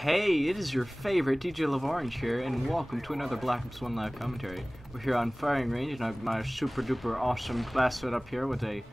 Hey, it is your favorite DJ LaVorange here, and welcome to another Black Ops 1 Live commentary. We're here on firing range, and I've my super duper awesome class set up here with a,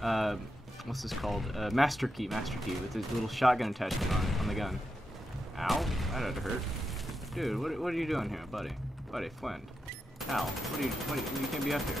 uh, what's this called? Uh, master key, master key, with a little shotgun attachment on on the gun. Ow, that had to hurt. Dude, what, what are you doing here, buddy? Buddy, friend. Ow, what are you, what are you, you can't be up here.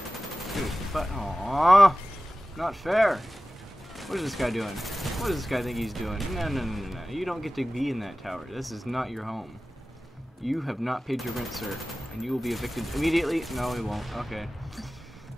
Dude, but, aww, not fair. What is this guy doing? What does this guy think he's doing? No, no, no, no, no. You don't get to be in that tower. This is not your home. You have not paid your rent, sir. And you will be evicted immediately. No, he won't. Okay.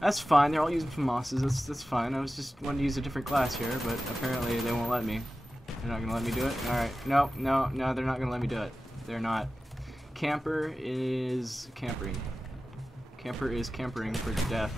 That's fine. They're all using FAMASs. That's, that's fine. I was just wanting to use a different class here, but apparently they won't let me. They're not going to let me do it? Alright. No, no, no, they're not going to let me do it. They're not. Camper is campering. Camper is campering for death.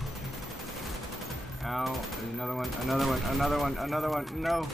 Ow, there's another one, another one, another one, another one, no.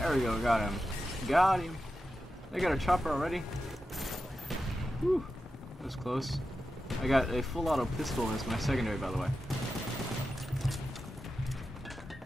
There we go, got him. Got him. They got a chopper already. Whew, that was close. I got a full auto pistol as my secondary, by the way.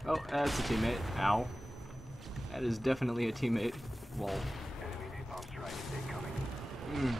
Oh, that's a teammate. Ow. That is definitely a teammate. Lol. Hmm.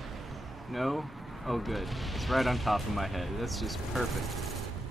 No? Oh good. It's right on top of my head. That's just perfect.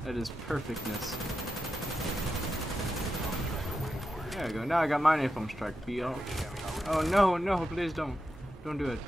That is perfectness. There we go. Now I got my napalm strike, BL. Oh no, no, please don't. Don't do it.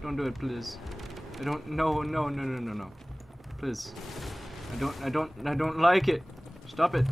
Don't do it, please. I don't no no no no no no. Please. I don't I don't I don't like it. Stop it.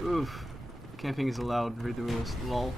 Oof. Camping is allowed, read the rules. Lol.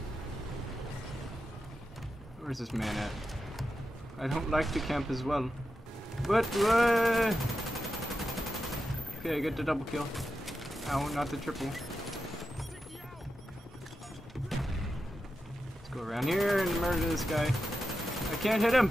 Where's this man at? I don't like to camp as well. But, uh, Okay, I get the double kill. Ow, not the triple. Let's go around here and murder this guy. I can't hit him!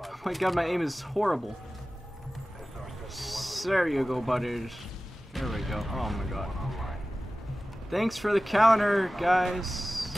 Oh my god, my aim is horrible. There you go, butters. There we go. Oh my god. Thanks for the counter, guys.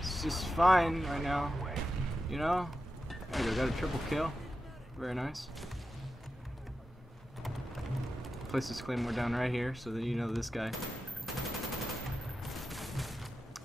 It's just fine right now. You know? There we go, got a triple kill. Very nice. Place this claymore down right here so that you know this guy.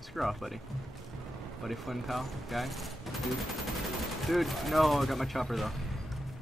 Screw off, buddy. Buddy Flynn pal. Guy. Dude. Dude, no, I got my chopper though.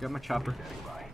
Got my chopper.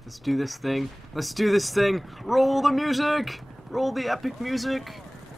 Let's do this thing. Let's do this thing. Roll the music! Roll the epic music!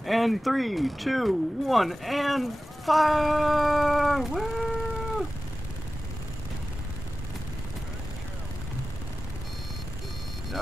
And three, two, one, and fire! Woo!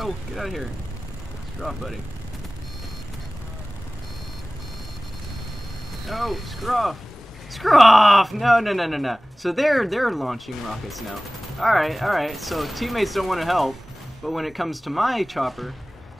No, get out of here. Screw off, buddy. No, screw off. No, no, no, no, no. So they're they're launching rockets now. All right, all right. So teammates don't want to help, but when it comes to my chopper,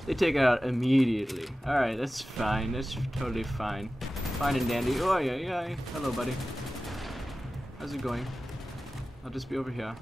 they take it out immediately. All right, that's fine. That's totally fine. Fine and dandy. Oh yeah, yeah. Hello, buddy. How's it going? I'll just be over here.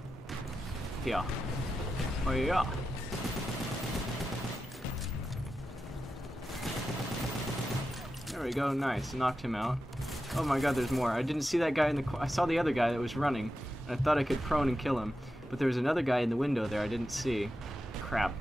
Here. Oh yeah. There we go, nice. Knocked him out. Oh my god, there's more. I didn't see that guy in the... I saw the other guy that was running, and I thought I could prone and kill him. But there was another guy in the window there I didn't see. Crap.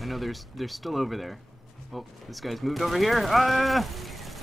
I know there's there's still over there. Oh, this guy's moved over here. Ah!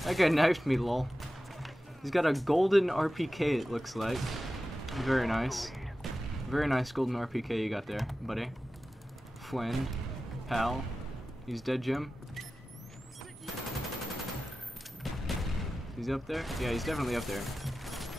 That guy knifed me, lol. He's got a golden RPK, it looks like. Very nice. Very nice golden RPK you got there, buddy. Friend. Pal. He's dead, Jim. He's up there? Yeah, he's definitely up there.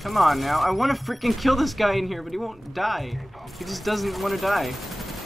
Come on now. I want to freaking kill this guy in here, but he won't die. He just doesn't want to die.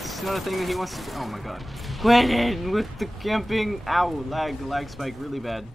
It's not a thing that he wants to do. Oh my god. It with the camping. Ow, lag, lag spike really bad.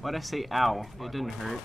Why'd I say ow? It didn't hurt.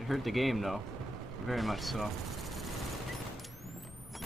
It hurt the game though. Very much so.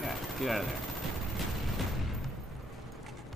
Yeah, get out of there.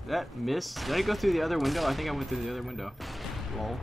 Did that miss? Did I go through the other window? I think I went through the other window. Lol.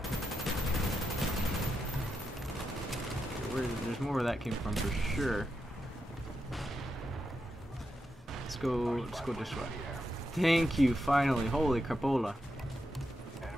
Where, there's more where that came from for sure. Let's go, let's go this way. Thank you, finally. Holy crapola.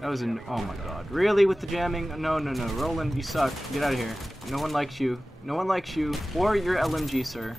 That was an, oh my god. Really, with the jamming? No, no, no. Roland, you suck. Get out of here. No one likes you. No one likes you. Or your LMG, sir.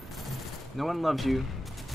No one loves you.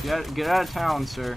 Get out, get out of town, sir.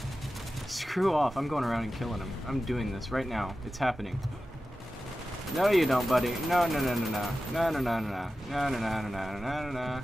Screw off. I'm going around and killing him. I'm doing this right now. It's happening. No, you don't, buddy. No, no, no, no, no. No, no, no, no, no. No, no, no, no, no, no, no, no.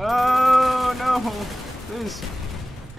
Oh, no. Please.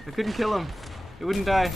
I couldn't kill him. He wouldn't die.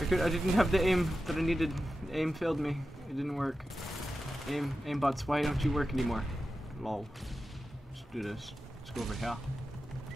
I could I didn't have the aim that I needed. Aim failed me. It didn't work. Aim aimbots, why don't you work anymore? Lol. Let's do this. Let's go over here.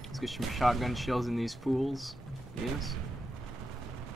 Let's get some shotgun shells in these fools. Yes.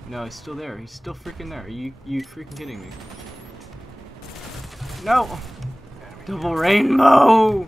No, he's still there. He's still freaking there. Are you you freaking kidding me? No! Double rainbow!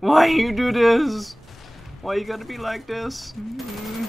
Why you do this? Why you gotta be like this? Mm.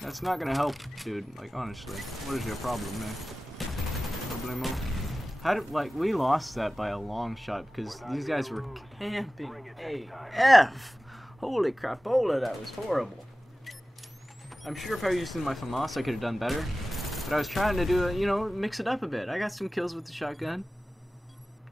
That's not gonna help, dude. Like, honestly. What is your problem, man? Problemo? How did, like, we lost that by a long shot because these guys were camping AF! Holy crapola, that was horrible. I'm sure if I was using my FAMAS, I could have done better. But I was trying to do, a, you know, mix it up a bit. I got some kills with the shotgun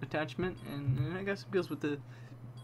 attachment, and, and I got some kills with the,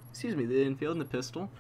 excuse me, the Enfield and the pistol.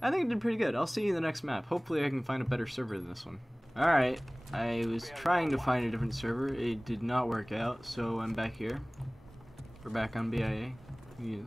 I think I did pretty good. I'll see you in the next map. Hopefully I can find a better server than this one. Alright, I was trying to find a different server. It did not work out, so I'm back here. We're back on BIA. Yes.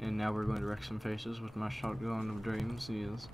And now we're going to wreck some faces with my shotgun of dreams. Yes.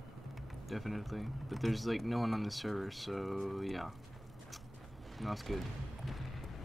Definitely. But there's like no one on the server, so yeah. Not good.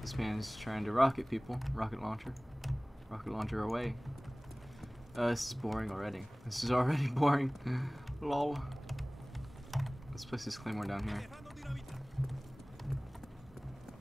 This man's trying to rocket people. Rocket launcher. Rocket launcher away. Uh, this is boring already. This is already boring. Lol. Let's place this claymore down here.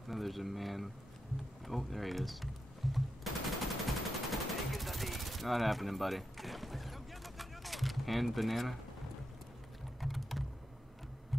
No, there's a man. Oh, there he is. Not happening, buddy. Hand banana.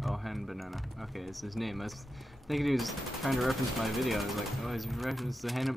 Oh, hand banana. Okay, it's his name. I was thinking he was trying to reference my video. I was like, oh, he's referenced the Hannah,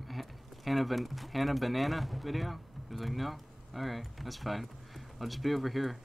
Hannah, Ban Hannah Banana video? He was like, no. Alright, that's fine. I'll just be over here,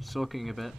sulking a bit.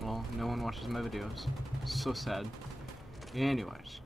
Well, no one watches my videos. So sad. Anyways,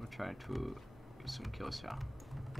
we'll try to get some kills here.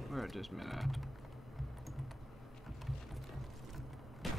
Where are this man at?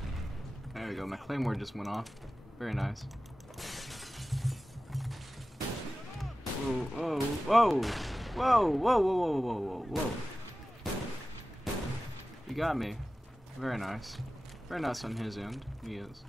There we go, my claymore just went off. Very nice. Whoa, whoa, whoa! Whoa, whoa, whoa, whoa, whoa, whoa. You got me. Very nice. Very nice on his end. He is.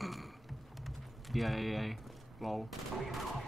BIA, lol.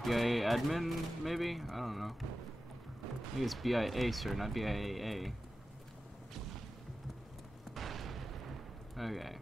BIA admin, maybe? I don't know. I think it's BIA, sir, not BIA. Okay.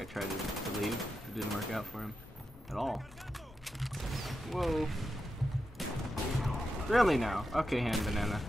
I tried to, to leave. It didn't work out for him. At all. Whoa. Really now? Okay, hand banana.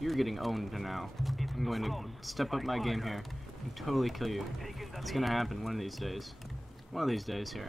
You're getting owned now. I'm going to step up my game here and totally kill you. It's gonna happen one of these days. One of these days here.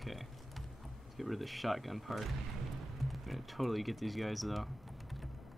Okay. Let's get rid of the shotgun part. I'm gonna totally get these guys though.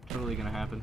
Totally gonna happen.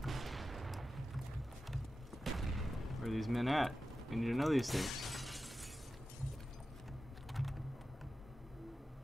Where are these men at? I need to know these things.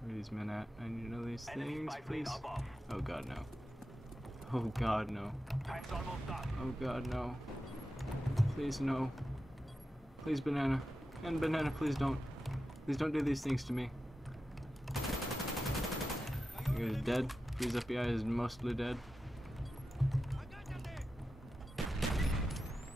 Where are these men at? I need to know these things, please. Oh god, no. Oh god, no. Oh god, no. Please, no. Please, banana. And banana, please don't. Please don't do these things to me. You guys dead? Please, FBI is mostly dead.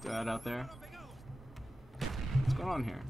Dad out there. Going on here?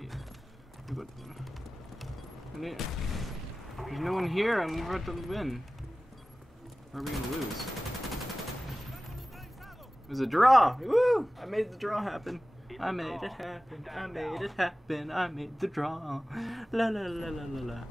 Yeah. There's no one here, and we're about to win. Or are we gonna lose? It was a draw! Woo! I made the draw happen. I made it happen. I made it happen. I made the draw. La la la la la la.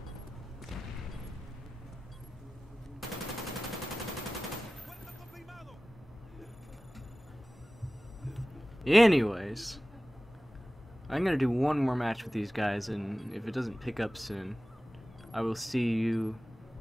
Anyways, I'm gonna do one more match with these guys, and if it doesn't pick up soon, I will see you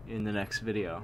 in the next video.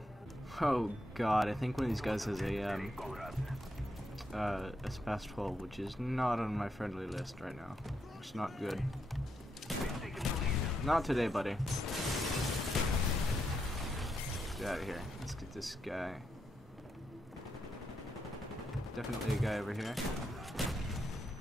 Oh god, I think one of these guys has a, um, uh, a SPAS 12, which is not on my friendly list right now. It's not good. Not today, buddy. Get out of here. Let's get this guy. Definitely a guy over here.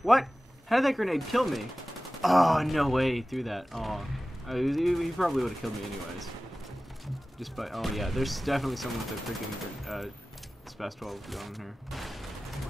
What? How did that grenade kill me? Oh, no way he threw that. Oh. He, he probably would have killed me anyways. Just by, oh yeah, there's definitely someone with a freaking, uh, Spas 12 going here.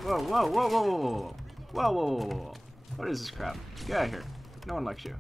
Whoa, whoa, whoa, whoa, whoa, whoa, whoa, whoa, whoa, whoa, whoa. What is this crap? Get out of here. No one likes you.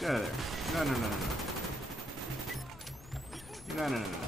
Get out of there. No, no, no, no, no. No, no, no, no.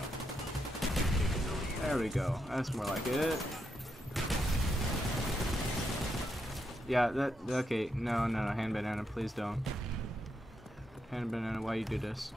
There we go. That's more like it. Yeah, that, okay, no, no, no, hand banana, please don't. Hand banana, why you do this?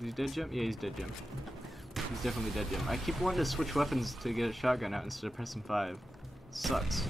He's dead, Jim? Yeah, he's dead, Jim. He's definitely dead, Jim. I keep wanting to switch weapons to get a shotgun out instead of pressing 5. Sucks.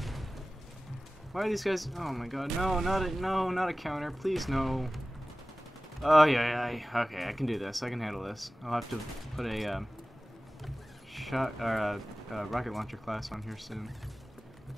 Why are these guys... Oh my god, no, not a, no, not a counter, please, no. Oh, yeah, yeah, okay, I can do this, I can handle this. I'll have to put a, um, shot, or a, a rocket launcher class on here soon.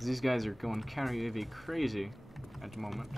These guys are going counter UAV crazy at the moment.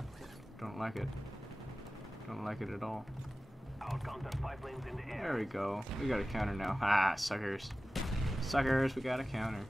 Don't like it. Don't like it at all. There we go. We got a counter now. Ah, suckers. Suckers, we got a counter.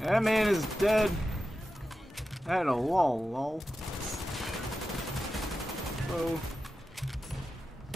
That man is dead. That a lol, lol. Whoa.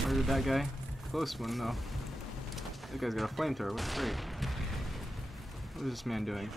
Murdered that guy. Close one, though. That guy's got a flamethrower. What's great. What is this man doing?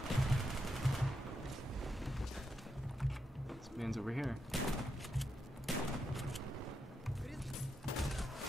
This man's over here.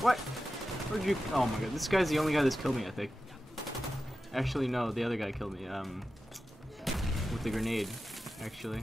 What? Where'd you... Oh my god, this guy's the only guy that's killed me, I think. Actually, no, the other guy killed me, um... With the grenade, actually.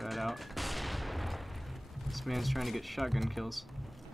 That out. This man's trying to get shotgun kills.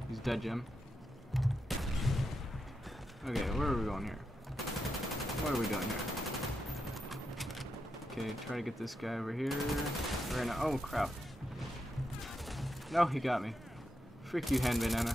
He's dead, Jim. Okay, where are we going here? What are we doing here? Okay, try to get this guy over here. Right now. Oh, crap. No, he got me. Freak you, hand banana.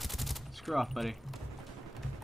Screw off, buddy.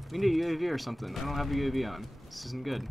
We need a UAV or something. I don't have a UAV on. This isn't good.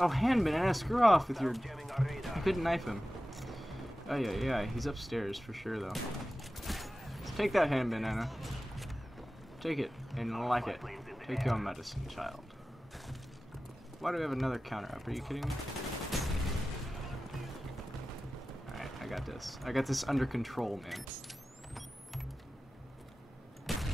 Oh, hand banana, screw off with your... I couldn't knife him. Oh, yeah, yeah, he's upstairs for sure, though. Let's take that hand banana. Take it, and like it. Take your medicine, child. Why do we have another counter up? Are you kidding me? Alright, I got this. I got this under control, man.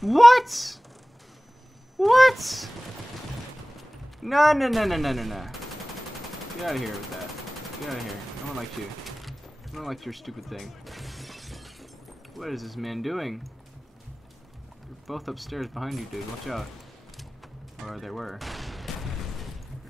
What? What? No, no, no, no, no, no, no. Get out of here with that. Get out of here. No one likes you. No one likes your stupid thing. What is this man doing? They're both upstairs behind you, dude. Watch out. Or they were.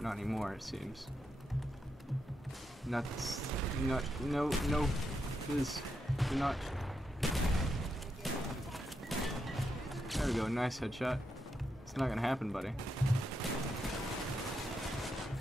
Not anymore, it seems. Not, not, no, no, please, do not. There we go, nice headshot. It's not gonna happen, buddy.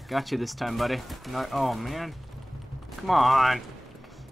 Got you this time, buddy. Not, oh man. Come on.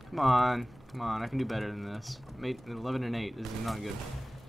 Come on. Come on, I can do better than this. 11 and 8, this is not good.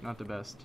Not the best.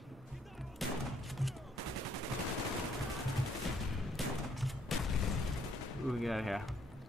Ooh, get out of here.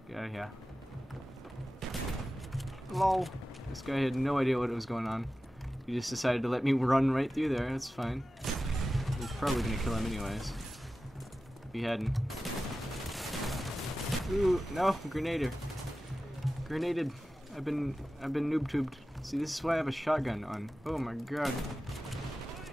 Get out of here. Lol. This guy had no idea what was going on. He just decided to let me run right through there. That's fine. Was probably gonna kill him anyways. If he hadn't. Ooh, no, grenader. Grenaded. I've been I've been noob tubed. See this is why I have a shotgun on. Oh my god.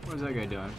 What is that guy doing?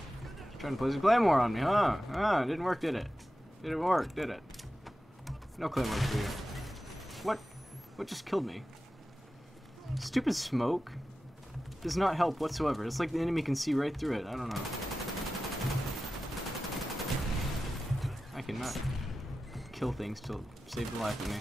He's trying to place a claymore on me, huh? Ah, didn't work, did it? Did it work, did it? No claymore for you. What? What just killed me? Stupid smoke does not help whatsoever. It's like the enemy can see right through it. I don't know. I cannot kill things to save the life of me.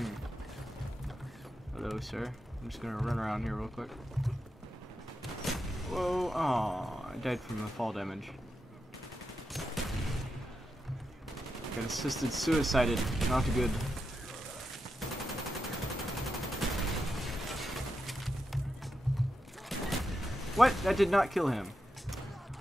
Hmm. Hello, sir. I'm just gonna run around here real quick. Whoa, oh, I died from the fall damage. Got assisted suicided, not good. What? That did not kill him.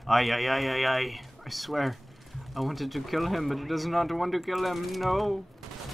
Ay, ay, ay, ay, ay. I swear. I wanted to kill him, but it does not want to kill him. No.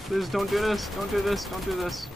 Please don't do this. Don't do this. Don't do this.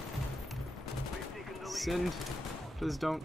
Send. Please don't.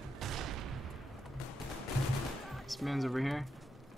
This man's over here.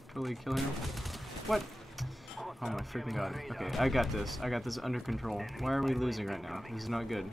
Totally kill him. What? Oh my freaking god. Okay, I got this. I got this under control. Why are we losing right now? This is not good.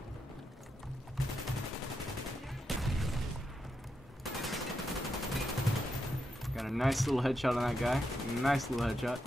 Got a nice little headshot on that guy. Nice little headshot.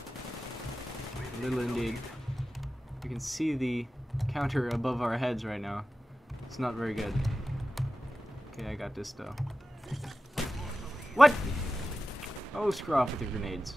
Little indeed. We can see the counter above our heads right now. It's not very good. Okay, I got this though. What? Oh, screw off with the grenades.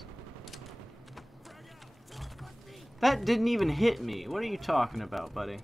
That didn't even hit me. What are you talking about, buddy?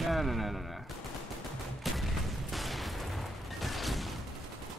No, no, no, no, no.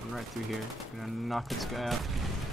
I'm right through here. Gonna knock this guy out.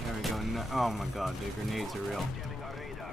There we go. No oh my god, the grenades are real.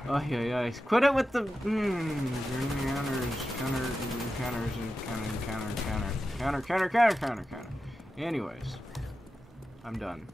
Oh yeah, yeah. Quit it with the mm, counters, counter, counters, counter, counter, counter, counter, counter, counter, counter, counter. Anyways, I'm done.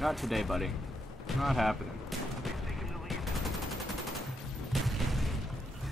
Not today, buddy. Not happening.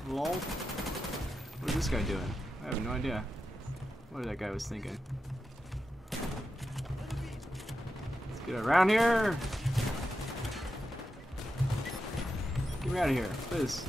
Lol. What is this guy doing? I have no idea. What that guy was thinking. Let's get around here! Get me out of here, please.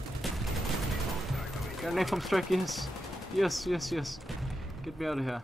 Got a napalm strike, yes. Yes, yes, yes. Get me out of here.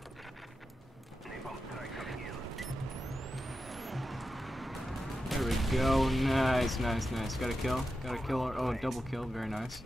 There we go. Nice, nice, nice. Got a kill. Got a kill. Oh, double kill. Very nice.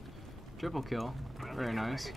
Triple kill. Very nice.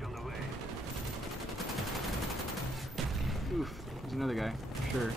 Oof. There's another guy. Sure.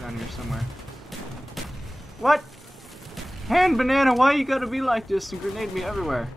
Down here somewhere. What? Hand banana, why you gotta be like this and grenade me everywhere?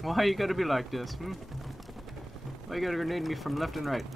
Why you gotta be like this, hmm? Why you gotta grenade me from left and right?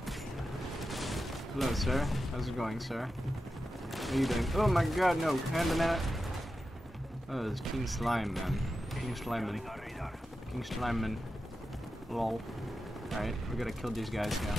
Hello, sir. How's it going, sir? What are you doing? Oh my god, no. Hand banana. Oh, it's King Slime, man. King Slimeman. King Slimeman. Lol. Alright, we gotta kill these guys, now.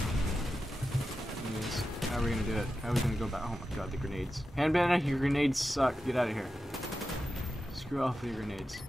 How are we gonna do it? How are we gonna go back? Oh my god, the grenades. Hand banana, your grenades suck. Get out of here. Screw off your grenades.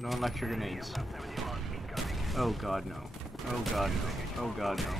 No one likes your grenades. Oh god, no. Oh god, no. Oh god, no.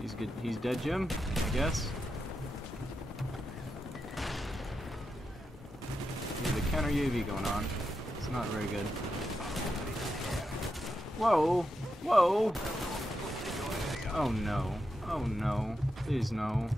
He's good. He's dead, Jim. I guess. The counter UAV going on. It's not very good. Whoa! Whoa! Oh no. Oh no. Please no.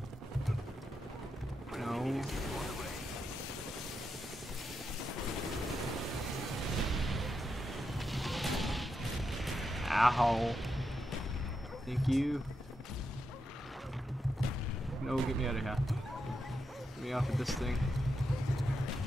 No. Ow. Thank you. No, get me out of here. Get me off of this thing.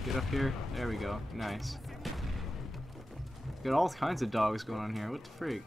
Get up here. There we go. Nice. Got all kinds of dogs going on here. What the freak?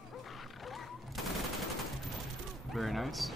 Very nice.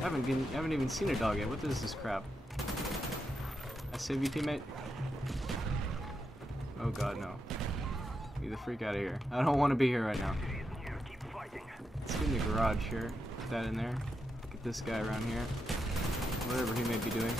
I haven't been, I haven't even seen a dog yet. What is this crap? I save you, teammate. Oh god, no. Get the freak out of here. I don't want to be here right now. Get in the garage here. Put that in there. Get this guy around here. Whatever he may be doing.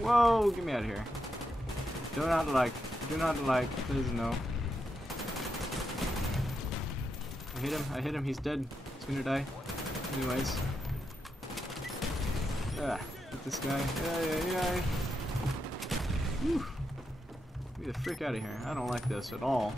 Whoa, get me out of here. Do not like. Do not like. Please no. I hit him. I hit him. He's dead. He's gonna die. Anyways. Ah, get this guy. Yeah, yeah, yeah. Whew. Get the frick out of here. I don't like this at all.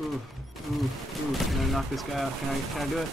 Ooh, ooh, ooh. Can I knock this guy out? Can I, can I do it?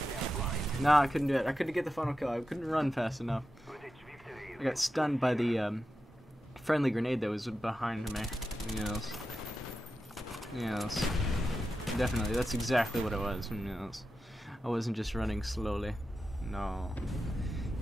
Nah, I couldn't do it. I couldn't get the final kill. I couldn't run fast enough. I got stunned by the um, friendly grenade that was behind me. Yes. Yes. Definitely. That's exactly what it was. Yes. I wasn't just running slowly. No.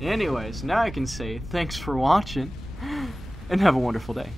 Anyways, now I can say thanks for watching and have a wonderful day.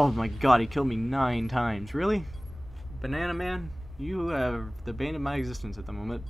Oh my god, he killed me nine times. Really? Banana Man, you have the bane of my existence at the moment.